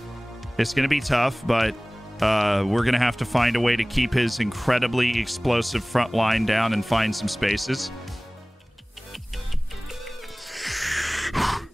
It's going to be tough, but uh, we're going to have to find a way to keep his incredibly explosive front line down and find some spaces.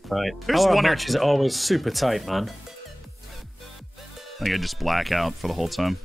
Right. There's Our one or- matches are always super tight, man. I think I just black out for the whole time.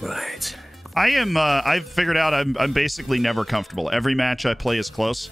Right. I am. Uh, I've figured out. I'm. I'm basically never comfortable. Every match I play is close.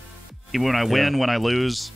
Even when I win, Yeah. when I lose.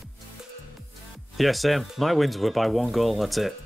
Yeah, Sam. My wins were by one goal. That's it.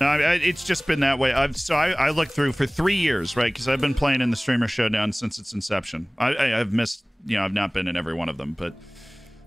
No, I, I, it's just been that way. I've so I, I looked through for three years, right? Because I've been playing in the streamer showdown since its inception. I, I I've missed. You know, I've not been in every one of them, but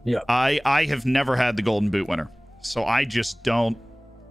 Yeah. I I have never had the golden boot winner. So I just don't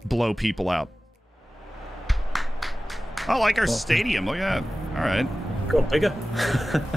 blow people out. I like our stadium. Look at that. All right. Got bigger.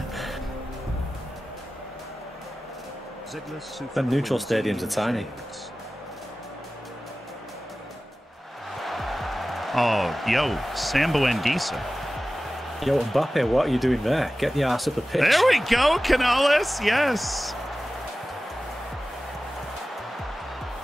Them neutral stadiums are tiny. Oh, yo, Zambo Anguissa. Yo, Mbappe, what are you doing there? Get the ass up the pitch. There we go, Canales. Yes.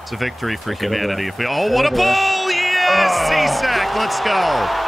It's a victory for look humanity. If we all oh, what a Look at that. ball! Yes, CSAC. Let's go.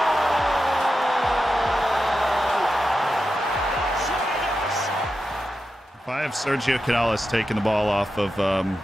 I have Sergio Canales taking the ball off of um,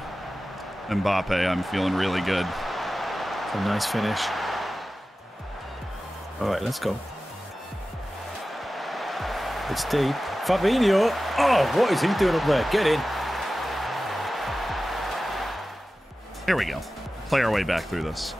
Mbappe, I'm feeling really good. A nice finish. All right, let's go. It's deep. Fabinho. Oh, what is he doing up there? Get in. Here we go. Play our way back through this.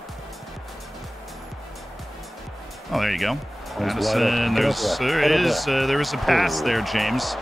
Oh, there you go. That was wide Maddison, there's there. there Get up is there. uh, there was a pass there, James.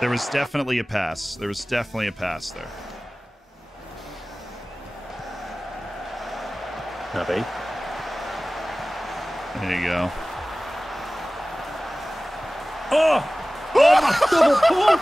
There was definitely a pass. There was definitely a pass there. Happy. There you go. Oh! Oh, oh,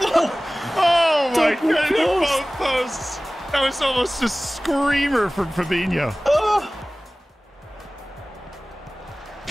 oh my Double goodness, post. both posts. That was almost a screamer from Fabinho. Ah!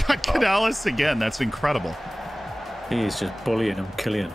Got Canales again. That's incredible. He's just bullying him, Kylian.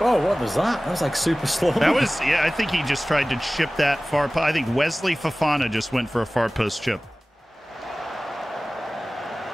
Oh, what was that? That was like super slow. That was, yeah, I think he just tried to chip that far. I think Wesley Fofana just went for a far post chip.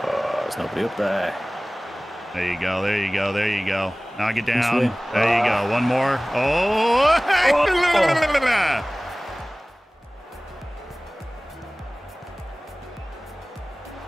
Oh, there's nobody up there. There you go. There you go. There you go. Knock it down. There you go. One more. Oh. oh!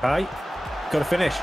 Hi. Gotta finish.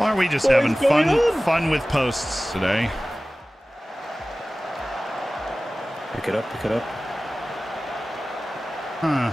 Why aren't we just What having fun on? fun with posts today? Pick it up, pick it up. Huh.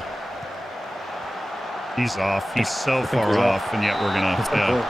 He's off. He's so far he's off, off. and yet we're gonna. It's Yeah. ball.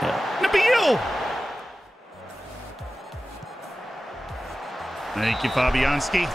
Yeah. Nabil. Thank you, Fabianski.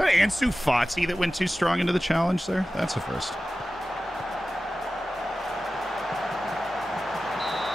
That Ansu Fati that went too strong into the challenge there? That's a first.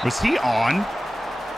Was he on?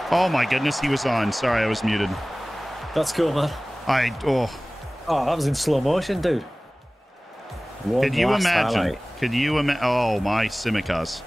Oh my goodness, he was on. Sorry, I was muted. That's cool, man. I oh. Oh, that was in slow motion, dude. One Could you imagine? highlight. Could you imagine? Oh my Simicas.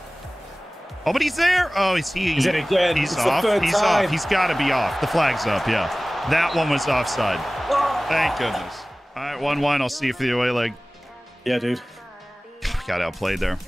Oh, but he's there. Oh, is he? He's in again. He's It's off. He's time. off. He's got to be off. The flag's up. Yeah, that one was offside. Oh. Thank goodness. All right, one-one. I'll see you for the away leg. Yeah, dude. Got outplayed there.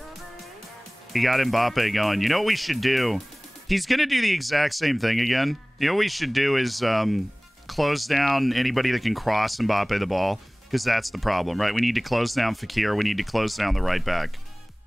He got Mbappe going. You know what we should do? He's going to do the exact same thing again. You know what we should do is um, close down anybody that can cross Mbappe the ball because that's the problem, right? We need to close down Fekir. We need to close down the right back,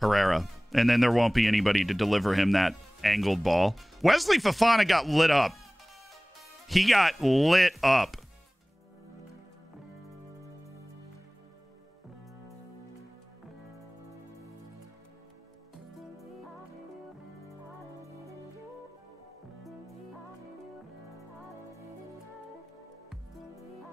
Herrera. And then there won't be anybody to deliver him that angled ball. Wesley Fofana got lit up. He got lit up.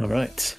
All right.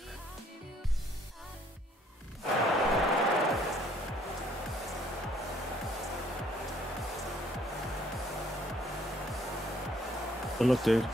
Good luck, dude.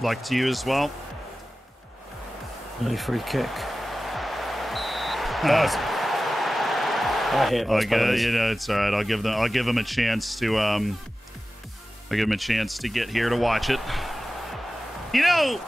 Luck to you as well. Early free kick. I hate I'll those gi- penalties. you know, it's all right. I'll give them. I'll give them a chance to. Um, I'll give them a chance to get here to watch it. You know,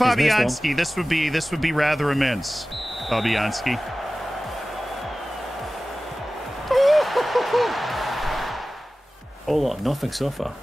Fabianski, this would be this would be rather immense. Fabianski. Whole lot nothing so far.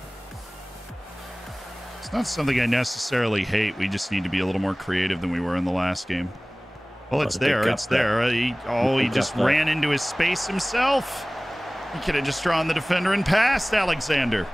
It's not something I necessarily hate. We just need to be a little more creative than we were in the last game. Well, it's it's a big there. It's there. there. Uh, he, oh, he just there. ran into his space himself. He could have just drawn the defender and passed Alexander.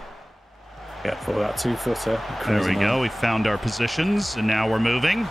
Yeah, for that two footer. There we go. We found our positions, and now we're moving.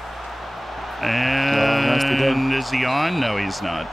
nicely done. And is he on? No, he's not.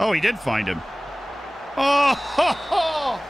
Oh, he did find him. Oh, ho, ho.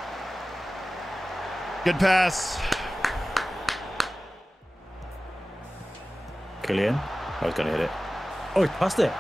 good pass. Kylian. I was going to hit it. Oh, he passed it.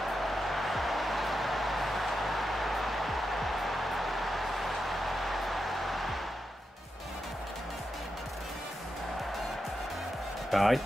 Die.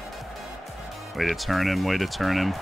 Way to turn him. Way to turn him.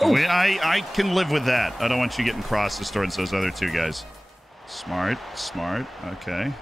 Oh. We, I, I can live with that. I don't want you getting crosses towards those other two guys. Smart, smart. Okay.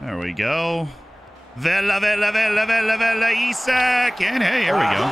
There we go. Vela, vela, vela, vela, vela, Isak. And hey, here we go.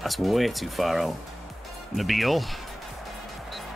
That's way too far out. Nabil.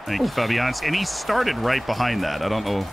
Thank you, Fabianski. And he started right behind that. I don't know.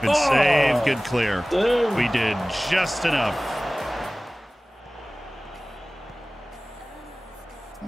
Good save, ah. good clear. We did just enough.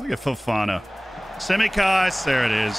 Look at Fofana. Semikos, there it is.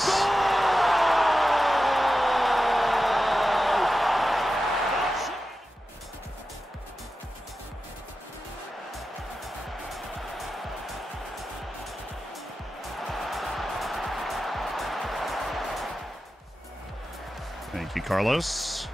Thank you, Carlos.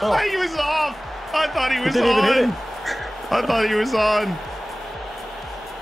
He was off. I thought he was didn't even hit on. I thought he was on.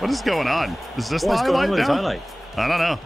What is going on? Is this What's the highlight now? highlight? I don't know.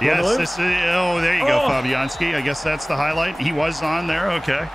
Yes, this is, oh, there you go, Oh. Fabianski. I guess that's the highlight. He was on there. Okay.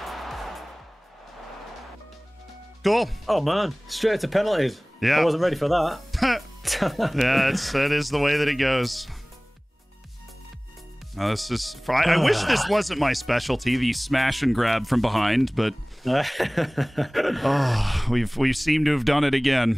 Cool. Oh, man. Straight to penalties. Yeah. I wasn't ready for that. yeah, that's, that is the way that it goes. Now, this is. I, I wish ah. this wasn't my specialty, the smash and grab from behind, but oh, we've we've seemed to have done it again.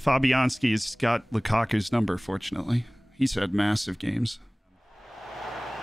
Fabianski's got Lukaku's number. Fortunately, he's had massive games.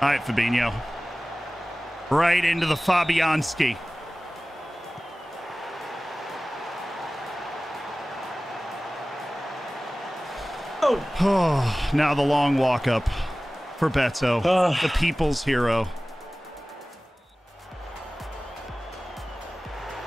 All right, Fabinho. Right into the Fabianski. Oh, now the long walk up for Beto, ah. the people's hero.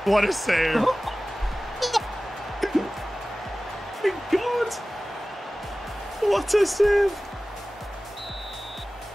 What a save. God. What a save.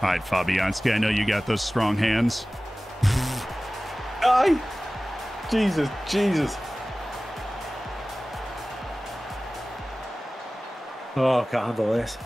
All right, Fabianski, I know you got those strong hands. Aye. Jesus, Jesus. Oh, I can't handle this.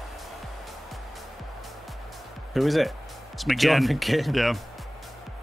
Who is it? It's McGinn. John McGinn. Yeah.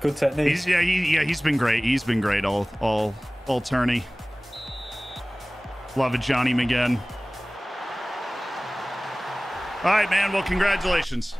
Good technique. He's yeah, he, yeah, he's been great. He's been great all all all tourney. Love it, Johnny McGinn. All right, man. Well, congratulations.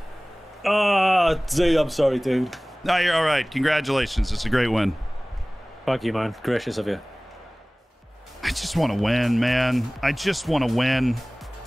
Ah, i'm sorry, dude. No, you're all right. Congratulations. It's a great win. Thank you, man. Gracious of you. I just want to win, man. I just want to win.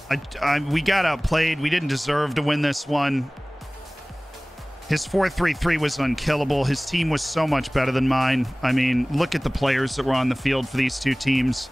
I, I we got outplayed. We didn't deserve to win this one. His 4-3-3 was unkillable. His team was so much better than mine. I mean, look at the players that were on the field for these two teams.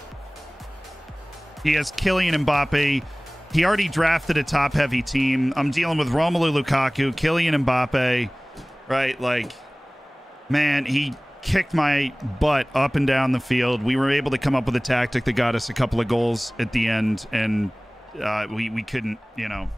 He has Kylian Mbappe. He already drafted a top-heavy team. I'm dealing with Romelu Lukaku, Kylian Mbappe, right? Like, man, he kicked my butt up and down the field. We were able to come up with a tactic that got us a couple of goals at the end, and uh, we we couldn't, you know.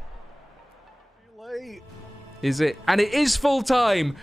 Is it? And it is full time.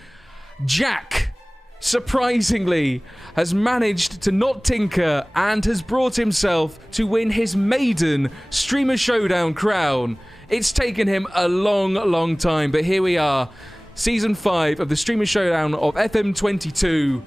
Jack, surprisingly, has managed to not tinker and has brought himself to win his maiden Streamer Showdown crown. It's taken him a long, long time, but here we are. Season 5 of the Streamer Showdown of FM22.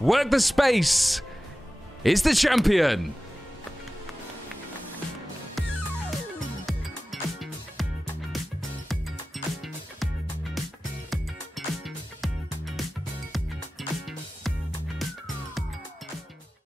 Work the space. Is the champion.